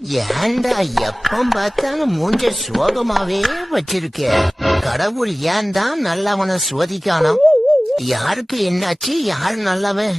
ஏன்டா எப்ப பார்த்தாலும் மூஞ்ச சோகமாவே வச்சிருக்க? கடவுள் ஏன் தான் நல்லவனை சோதிக்கானோ? யாருக்கு என்னாச்சு? யார் நல்லவன்?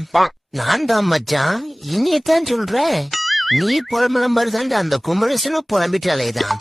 நான் தான் மச்சான். இன்னைத்தான் சொல்றேன் நீ புலம்பல மாதிரி தான் அந்த குமரசனும் புலம்பிட்டாலே தான்.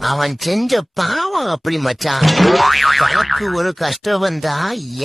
அவன் செஞ்ச பாவம் அப்படி மச்சான். தனக்கு ஒரு கஷ்டம் வந்தா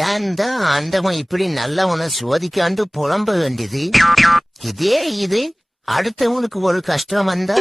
ஏன் தான் அந்தவன் இப்படி நல்லவனை சோதிக்காண்டு புலம்ப வேண்டியது? இதே இது அடுத்தவனுக்கு ஒரு கஷ்டம் வந்தா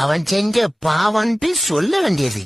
அவன் செஞ்ச பாவன்ட்டு சொல்ல வேண்டியது.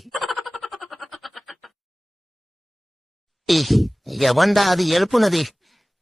எவன்டா அது எழுப்புனது?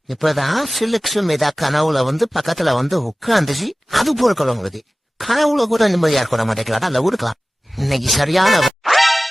இப்பதான் சிலுக்ஸும் ஏதா கனவுல வந்து பக்கத்துல வந்து உட்கார்ந்துச்சு. அது போல குழம்புது கனவுல கூட நிம்மதியா இருக்க மாட்டேங்கிறாடா அல்ல ஊருக்கலாம் இன்னைக்கு சரியான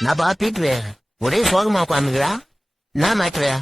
நான் பாத்துட்டு ஒரே சோகமா உட்காந்துக்கிறா நான் மாட்டுறேன்.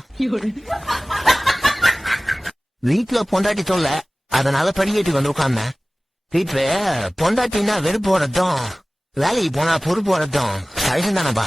வீட்டுல பொண்டாட்டி தொல்ல அதனால படிக்கட்டு வந்து உட்கார்ந்தேன். இப்ப பொண்டாட்டினா வெறுப்பு வரட்டும். வேலைக்கு போனா பொறுப்பு வரட்டும். சைசன் தானப்பா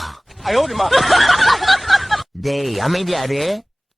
டேய் அமைதியாரு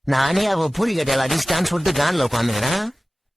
நானே அவ பூரி கட்டையில அடிச்சிட்டான்னு சொல்லிட்டு கான்ல உட்காந்துக்கிறேன்.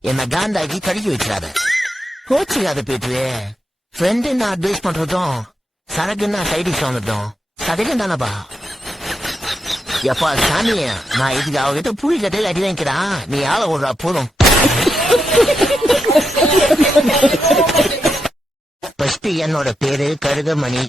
என்ன காந்தாக்கி கடிக்க வச்சிடாத. கோச்சுக்காத போயிட்டு ஃப்ரெண்டு நான் அட்வைஸ் பண்றதும் சரக்குன்னா சைடிஷ் வந்துட்டோம் சதைக்கும் தானப்பா. எப்பா சாமி நான் இதுக்கு அவகிட்ட பூரி கட்டையில அடி வாங்கிக்கிறான். நீ ஆள விடுறா போதும். ஃபர்ஸ்ட் என்னோட பேரு கருகமணி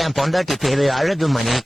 என் பொண்டாட்டி பேரு அழகுமணி.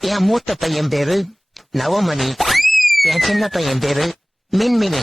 என் மூத்த பையன் பேரு நவமணி. என் சின்ன பையன் பேரு மின்மினி.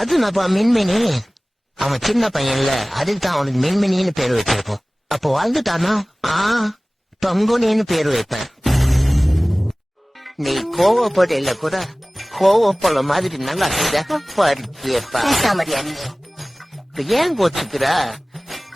அது நப்பா மின்மினி? அவன் சின்ன பையன்ல அதுக்கு தான் அவனுக்கு மின்மினின்னு பேரு வச்சிருப்போம். அப்போ வாழ்ந்துட்டானா? ஆ பங்குனின்னு பேரு வைப்பேன். நீ கோவப்படையில கூட கோவப்பட மாதிரி நல்லா சிகப்பா இருக்கியப்பா பேசாமடியா நீ இப்ப ஏன் கோச்சுக்கிற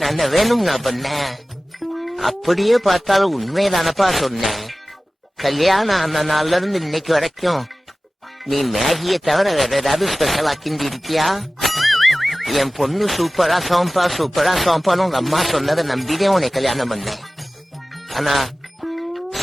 நான் வேணும் நான் பண்ணேன் அப்படியே பார்த்தாலும் உண்மைதானப்பா சொன்னேன் கல்யாணம் ஆன நாள்ல இருந்து இன்னைக்கு வரைக்கும் நீ மேகியை தவிர வேற ஏதாவது ஸ்பெஷலா கிண்டி இருக்கியா என் பொண்ணு சூப்பரா சோம்பா சூப்பரா சோம்பான்னு உங்க அம்மா சொன்னதை நம்பிதான் உன்னை கல்யாணம் பண்ணேன் ஆனா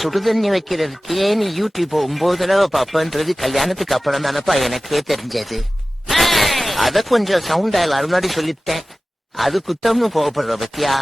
சுடுதண்ணி வைக்கிறதுக்கே நீ யூடியூப் ஒன்பது தடவை பாப்பன்றது கல்யாணத்துக்கு அப்புறம் தானப்பா எனக்கே தெரிஞ்சது. அத கொஞ்சம் சவுண்டா எல்லாரும் முன்னாடி சொல்லிட்டேன். அது குத்தம்னு கோவப்படுற பத்தியா.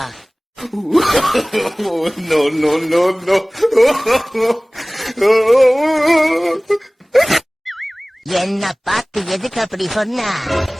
என்ன பார்த்து எதுக்கு அப்படி சொன்ன?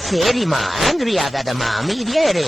சரிம்மா ஆங்கிரி ஆகாதம்மா அமைதியா இரு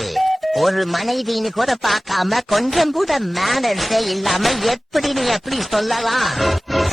ஒரு மனைவின்னு கூட பார்க்காம கொஞ்சம் கூட மேனர்ஸே இல்லாம எப்படி நீ எப்படி சொல்லலாம்?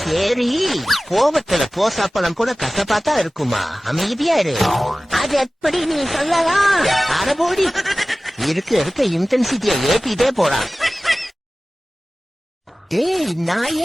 சரி கோபத்துல போசாப்பழம் கூட கசப்பாத்தா இருக்குமா? அமைதியா இரு. அது எப்படி நீ சொல்லலாம்? அரபோடி இருக்க இருக்க. இன்டென்சிட்டியை ஏத்திட்டே போறான் ஏய் நாய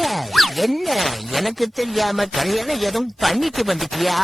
என்ன? எனக்கு தெரியாம கல்யாணம் எதுவும் பண்ணிட்டு வந்துட்டியா?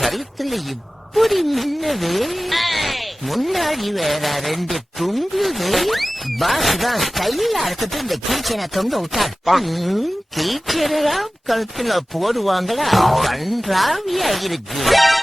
கழுத்துல இப்படி மின்னது முன்னாடி வேற ரெண்டு துங்குது பாஸ் தான் ஸ்டைலா இருக்கட்டு இந்த கீச்சனை தொங்க விட்டார் கீச்சனா கழுத்துல போடுவாங்களா? கன்றாவியா இருக்கு.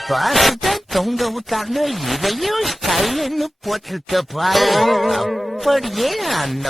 பாஸ் தான் தொங்க விட்டார்னு இதையும் ஸ்டைல்னு போட்டிருக்க பாரு. அப்படியே அந்த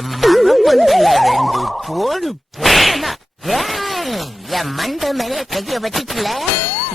வந்து ரெண்டு போடு போனா. ஏய், என் மண்டை மேலே கைய வச்சுக்கல.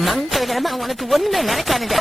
மங்களகரமா உனக்கு ஒண்ணுமே நடக்காதுடா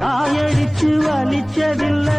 காயடிச்சு வலிச்சதில்ல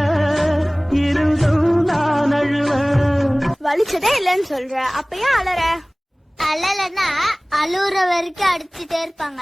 இருந்தும் நான் அழுவேன் வலிச்சதே இல்லைன்னு சொல்ற. அப்ப ஏன் அலற? அழலன்னா அழுற வரைக்கும் அடிச்சுட்டே இருப்பாங்க.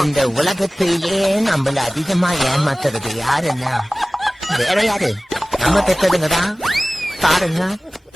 இந்த உலகத்திலேயே நம்மள அதிகமா ஏமாத்துறது யாருன்னா? வேற யாரு? நம்ம பெற்றதுங்க தான் பாருங்க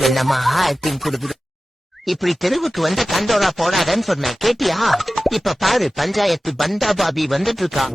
என்னம்மா ஆக்டிங் கொடுக்குது. இப்படி தெருவுக்கு வந்து கண்டோரா போடாதன்னு சொன்னேன். கேட்டியா? இப்ப பாரு பஞ்சாயத்து பண்டா பாபி வந்துட்டு இருக்கா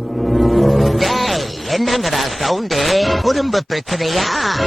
என்னங்கடா சவுண்டு குடும்ப பிரச்சனையா?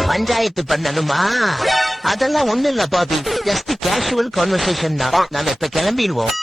பஞ்சாயத்து பண்ணணுமா? அதெல்லாம் ஒண்ணு இல்ல பாபி. ஜஸ்ட் கேஷுவல் கான்வர்சேஷன் தான். நாம இப்ப கிளம்பிடுவோம்.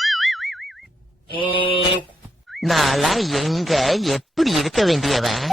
நாளா எங்க? எப்படி இருக்க வேண்டியவன்?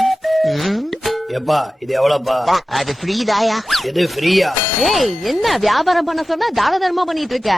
எப்பா இது எவ்வளவுப்பா அது ஃப்ரீதாயா? இது ஃப்ரீயா? ஏய் என்ன வியாபாரம் பண்ண சொன்னா தான தர்மா பண்ணிட்டு இருக்க?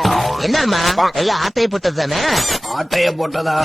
என்னம்மா எல்லாம் ஆட்டைய போட்டது தானே ஆட்டைய போட்டதா?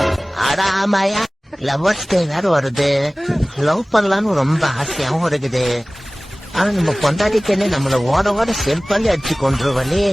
அடா ஆமாயா. லவர்ஸ் டே வேற வருது. லவ் பண்ணலாம்னு ரொம்ப ஆசையாவும் இருக்குது. ஆனா நம்ம பொண்டாட்டிக்கன்னு நம்மள ஓட ஓட செருப்பாலே அடிச்சு கொண்டுருவலே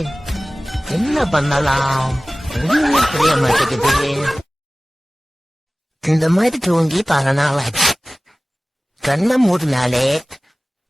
என்ன பண்ணலாம்? புரிய மாட்டேங்குது. இந்த மாதிரி தூங்கி பல நாள் ஆச்சு. கண்ணை மூடினாலே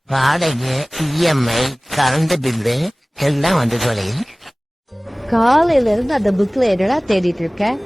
வாடகை இஎம்ஐ கரண்ட் பில்லு எல்லாம் வந்து தொலையுது காலையில இருந்து அந்த புக்ல என்னடா தேடிட்டு இருக்க?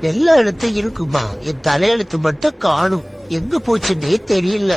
எல்லா எழுத்தும் இருக்குமா? என் தலையெழுத்து மட்டும் காணும். எங்க போச்சுன்னே தெரியல.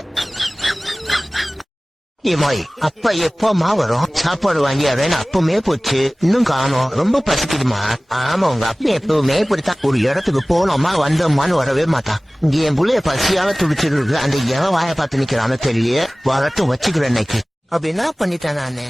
ஏமாய் அப்பா எப்பமா வரும்? சாப்பாடு வாங்கி வாங்கியாரேன்னு அப்பவுமே போச்சு. இன்னும் காணோம். ரொம்ப பசிக்குதுமா? ஆமா உங்க அப்பா எப்பவுமே இப்படித்தான். ஒரு இடத்துக்கு போனோமா வந்தோமான்னு வரவே மாட்டான். இங்க என் புள்ளைய பசியால துடிச்சிருக்கு அந்த எவன் வாய பார்த்து நிக்கிறான்னு தெரியல வரட்டும் வச்சுக்கிறேன் இன்னைக்கு. அப்படி என்ன பண்ணிட்டேன் நானு?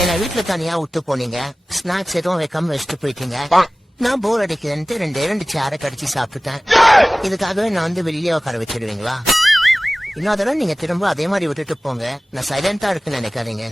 என்ன வீட்டுல தனியா விட்டு போனீங்க? ஸ்நாக்ஸ் எதுவும் வைக்காம வச்சுட்டு போயிட்டீங்க? நான் போர் அடிக்கிறேன்ட்டு ரெண்டு ரெண்டு சேரை கடிச்சு சாப்பிட்டுட்டேன். இதுக்காகவே நான் வந்து வெளியே உட்கார வச்சிருவீங்களா? இன்னொரு தடவை நீங்க திரும்ப அதே மாதிரி விட்டுட்டு போங்க. நான் சைலண்டா இருக்குன்னு நினைக்காதீங்க.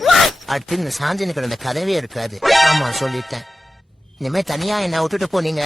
அடுத்து இந்த சாஞ்சி நிக்கிற இந்த கதவே இருக்காது. ஆமா சொல்லிட்டேன். இனிமே தனியா என்ன விட்டுட்டு போனீங்க?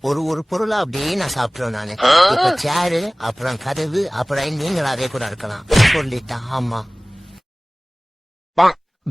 ஒரு ஒரு பொருளா அப்படியே நான் சாப்பிட்டுருவேன் நானு. இப்ப சேரு அப்புறம் கதவு அப்புறம் நீங்களாவே கூட இருக்கலாம். சொல்லிட்டேன் ஆமா.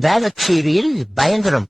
வேளச்சேரியில் பயங்கரம்.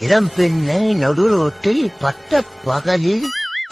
இளம் பெண்ணை நடுரோட்டில் பட்ட பகலில்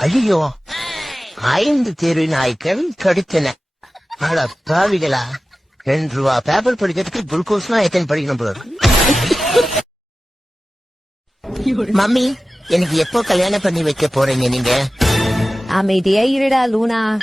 ஐயோ ஐந்து தெரு நாய்கள் கடித்தன. அட பாவிகளா. ரெண்டு ரூபா பேப்பர் படிக்கிறதுக்கு குளுக்கோஸ்லாம் எத்தனை படிக்கணும் போல. மம்மி எனக்கு எப்போ கல்யாணம் பண்ணி வைக்க போறீங்க நீங்க? அமைதியா இருடா லூனா.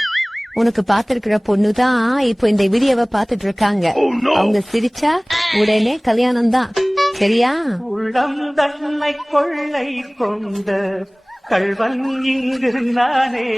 உனக்கு பாத்திருக்கிற பொண்ணுதான் இப்போ இந்த வீடியோவை பாத்துட்டு இருக்காங்க. அவங்க சிரிச்சா உடனே கல்யாணம் தான். சரியா? உள்ளம் தன்னை கொள்ளை கொண்ட கள்வன் இங்கு நானே.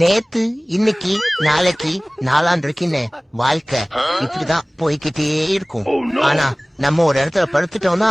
நேத்து இன்னைக்கு நாளைக்கு நாளான்றைக்குன்னு வாழ்க்கை இப்படிதான் போய்கிட்டே இருக்கும். ஆனா நம்ம ஒரு இடத்துல படுத்துட்டோம்னா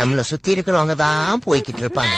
நம்மள சுத்தி இருக்கிறவங்க தான் போய்கிட்டு இருப்பாங்க.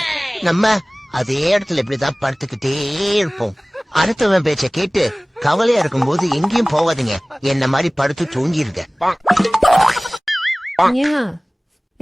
நம்ம அதே இடத்துல இப்படிதான் படுத்துக்கிட்டே இருப்போம். அடுத்தவன் பேச்ச கேட்டு கவலையா இருக்கும்போது எங்கேயும் போகாதீங்க. என்ன மாதிரி படுத்து தூங்கிருங்க.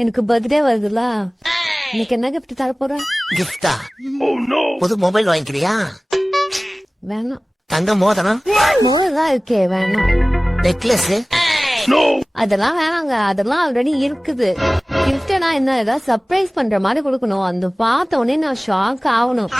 எனக்கு பர்த்டே வருதுல இன்னைக்கு என்ன கிஃப்ட் தர போற கிஃப்டா புது மொபைல் வாங்கிக்கிறியா? வேணாம் தங்க மோதிரம் மோதான் இருக்கே வேணாம் நெக்லஸ் அதெல்லாம் வேணாங்க அதெல்லாம் ஆல்ரெடி இருக்குது. கிஃப்ட்னா என்ன ஏதாவது சர்ப்ரைஸ் பண்ற மாதிரி கொடுக்கணும். அந்த பார்த்த உடனே நான் ஷாக் ஆகணும்.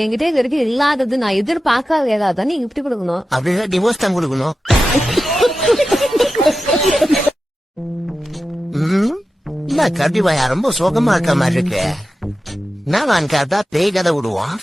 என்கிட்ட இது வரைக்கும் இல்லாதது நான் எதிர்பார்க்காத ஏதாவது நீ கிஃப்ட் கொடுக்கணும். அப்படின்னா டிவோர்ஸ் தான் கொடுக்கணும். என்ன கரடி ரொம்ப சோகமா இருக்க மாதிரி இருக்கு. நான் கேட்டா பேய் கதை விடுவான்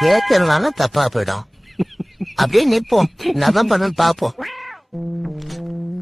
கேட்கறதுனால தப்பா போயிடும். அப்படியே நிப்போம் நதம் பண்ணு பாப்போம்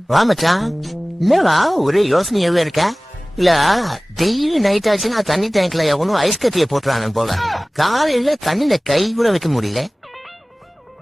வா மச்சான். என்னடா ஒரே யோசனையாவே இருக்க? இல்ல டெய்லி நைட் ஆச்சுன்னா தண்ணி டேங்க்ல எவனும் ஐஸ் கட்டிய போட்டுறானு போல. காலையில தண்ணியில கை கூட வைக்க முடியல.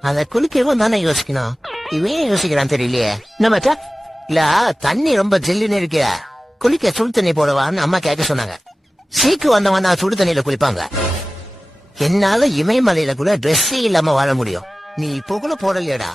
அத குளிக்கவும் தானே யோசிக்கணும். இவன் யோசிக்கிறான் தெரியலையே. என்ன மச்சா இல்ல தண்ணி ரொம்ப ஜில்லுன்னு இருக்க. குளிக்க சுடு தண்ணி போடவான்னு அம்மா கேட்க சொன்னாங்க. சீக்கு வந்தவன் சுடு தண்ணியில குளிப்பாங்க. என்னால இமயமலையில கூட Dress இல்லாம வாழ முடியும். நீ இப்போ கூட போடலையடா.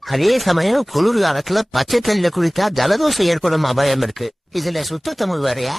அதே சமயம் குளிர் காலத்துல பச்சை தண்ணில குளித்தா ஜலதோஷம் ஏற்படும் அபாயம் இருக்கு. இதுல சுத்த தமிழ் வேறையா?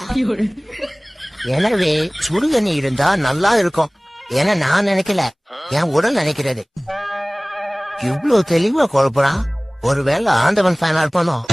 எனவே சுடு தண்ணி இருந்தா நல்லா இருக்கும். என நான் நினைக்கல. என் உடல் நினைக்கிறது. இவ்வளவு தெளிவா குழப்பறான் ஒருவேளை ஆண்டவன் ஃபேனா இருப்பானோ?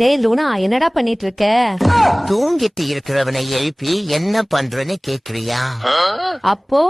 டேய் லூனா என்னடா பண்ணிட்டு இருக்க தூங்கிட்டு இருக்கிறவனை எழுப்பி என்ன பண்றேன்னு கேக்குறியா? அப்போ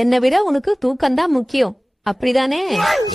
என்னை விட உனக்கு தூக்கம் தான் முக்கியம். அப்படிதானே?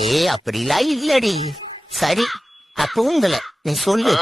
ஏ அப்படிலாம் இல்லடி. சரி அப்ப உங்களை நீ சொல்லு.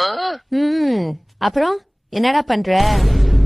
ம் அப்புறம் என்னடா பண்ற?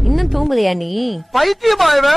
இன்னும் தூங்கலையா நீ? பைத்தியமாயவே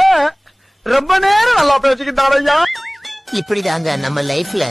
ரொம்ப நேரம் நல்லா பேசிக்கிட்டாரையா இப்படிதாங்க நம்ம லைஃப்ல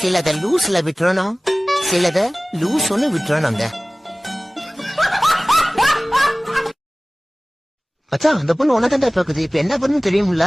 சிலத லூஸ்ல விட்டுறணும். சிலத லூஸ் ஒண்ணு விட்டுறணுங்க. மச்சான் அந்த பொண்ணு உனதாண்டா பாக்குது இப்ப என்ன பண்ணு தெரியும்ல?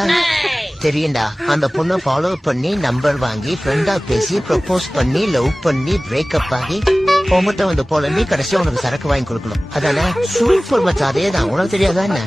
தெரியும்டா. அந்த பொண்ணை ஃபாலோ பண்ணி நம்பர் வாங்கி ஃப்ரெண்டா பேசி ப்ரப்போஸ் பண்ணி லவ் பண்ணி பிரேக்கப் ஆகி உங்ககிட்ட வந்து போல நீ கடைசியா உனக்கு சரக்கு வாங்கி கொடுக்கணும். அதானே? சூப்பர் மச்சான் அதேதான். உனக்கு தெரியாதா என்ன?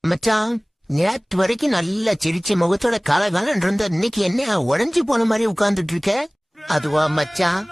மச்சான் நேற்று வரைக்கும் நல்ல சிரிச்ச முகத்தோட காலகாலம் இருந்த இன்னைக்கு என்ன உடஞ்சு போன மாதிரி உட்கார்ந்துட்டு இருக்க? அதுவா மச்சான்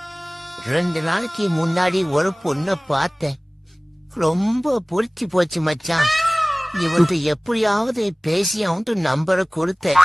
ரெண்டு நாளைக்கு முன்னாடி ஒரு பொண்ண பார்த்தேன். ரொம்ப புடிச்சு போச்சு மச்சான். இவன்ட்டு எப்படியாவது பேசி அவன்ட்டு நம்பரை கொடுத்தேன்.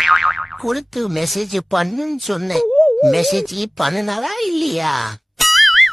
கொடுத்து மெசேஜ் பண்ணுன்னு சொன்னேன். மெசேஜ் பண்ணுனாரா இல்லையா?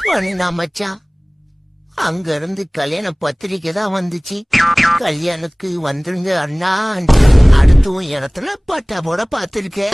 பண்ணுனா மச்சான். அங்க இருந்து கல்யாண பத்திரிக்கை தான் வந்துச்சு. கல்யாணத்துக்கு வந்துருங்க அண்ணா. அடுத்து இடத்துல பட்டா போட பாத்திருக்கேன்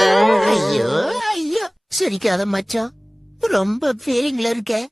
ஐயோ ஐயோ. சிரிக்காத மச்சான். ரொம்ப ஃபீலிங்ல இருக்க.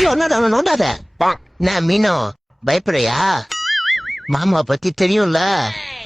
ஐயோ என்ன நோண்டாத? நான் மீனோ பயப்படுறியா? மாமா பத்தி தெரியும்ல.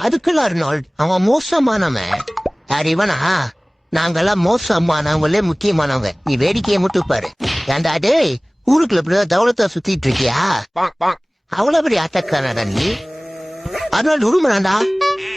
அதுக்குள்ள அர்னால்ட் அவன் மோசமானவன். யார் இவனா? நாங்கெல்லாம் மோசமானவங்களே முக்கியமானவங்க. நீ வேடிக்கையை மட்டும் பாரு. ஏன்டா டேய் ஊருக்குள்ள இப்படி தவளத்தை சுத்திட்டு இருக்கியா? அவ்வளவு பெரிய ஆட்டக்காரடா நீ? அதனால உருமனாண்டா?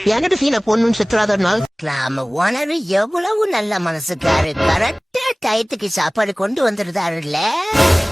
என்கிட்ட சீன பொண்ணுன்னு நாள் நாம உணவு எவ்வளவு நல்ல மனசுக்காரு. கரெக்டா டயத்துக்கு சாப்பாடு கொண்டு வந்துருதாருல்ல.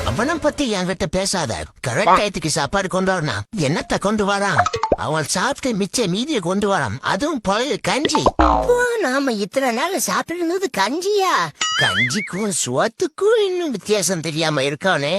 அவனை பத்தி என்கிட்ட பேசாத. கரெக்ட் டயத்துக்கு சாப்பாடு கொண்டு வரணும் என்னத்த கொண்டு வரான்? அவன் சாப்பிட்டு மிச்ச மீதியை கொண்டு வரான். அதுவும் பழைய கஞ்சி. நாம இத்தனை நாள் சாப்பிட்டு இருந்தது கஞ்சியா? கஞ்சிக்கும் சுவத்துக்கும் இன்னும் வித்தியாசம் தெரியாம இருக்கானே.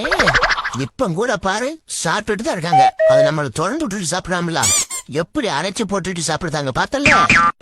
இப்ப கூட பாரு சாப்பிட்டுட்டு தான் இருக்காங்க. அதை நம்மள தொடர்ந்து விட்டுட்டு சாப்பிடாமல எப்படி அரைச்சு போட்டுட்டு சாப்பிடுறாங்க பார்த்தல?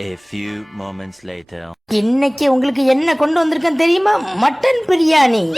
A few moments later. இன்னைக்கு உங்களுக்கு என்ன கொண்டு வந்திருக்கேன் தெரியுமா? மட்டன் பிரியாணி.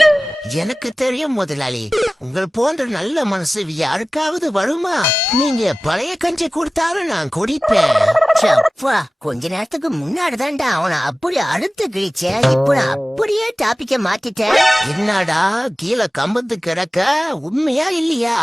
எனக்கு தெரியும் முதலாளி. உங்கள் போன்ற நல்ல மனசு யாருக்காவது வருமா? நீங்க பழைய கஞ்சி கொடுத்தாலும் நான் குடிப்பேன். சப்பா கொஞ்ச நேரத்துக்கு முன்னாடிதான்டா அவனை அப்படி அழுத்து கிழிச்சேன் இப்போ நான் அப்படியே டாபிக்க மாத்திட்டேன். என்னடா கீழே கம்பந்து கிடக்க? உண்மையா இல்லையா?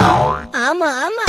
ஆமா ஆமா.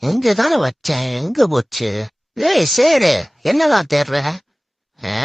எங்க தானே வச்சேன் எங்க போச்சு? ஏய் சேரு என்னதான் தேடுற?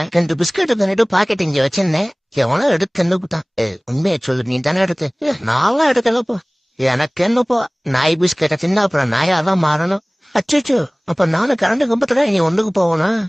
ரெண்டு பிஸ்கட் தின்னுட்டு பாக்கெட் இங்க வச்சிருந்தேன். எவனோ எடுத்து என்னதான் உண்மையை சொல்லு நீ தானே எடுத்து? ஏ, நான்லாம் எடுக்கலப்போ எனக்கு என்னப்போ நாய் பிஸ்கட்டை தின்னா அப்புறம் நாயாதான் மாறணும். அச்சோ அப்ப நானும் கரண்ட் கம்பத்துல நீ ஒண்ணுக்கு போகணும்.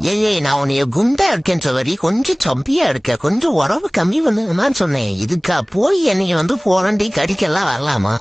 ஏய் நான் உன்னைய குண்டா இருக்கேன்னு சொல்லி கொஞ்சம் சம்பியா இருக்க. கொஞ்சம் உறவு கம்மி பண்ணுங்கன்னு சொன்னேன். இதுக்கா போய் என்னைய வந்து போரண்டி கடிக்கெல்லாம் வரலாமா?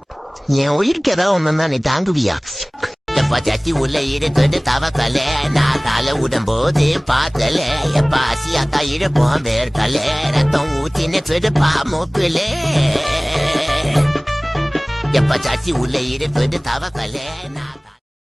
என் உயிருக்கு ஏதாவது ஒண்ணுன்னா நீ தாங்குவியா? எப்பா சட்டி உள்ள இருக்குது தவக்கல. நான் கால விடும்போது பார்த்தல எப்பா அசியாத்தா இருப்போம் வேர்க்கல. ரத்தம் ஊத்தின்னு திருப்பா மூக்குல. எப்பா சச்சி உள்ள இருக்குது தவக்கல. நான்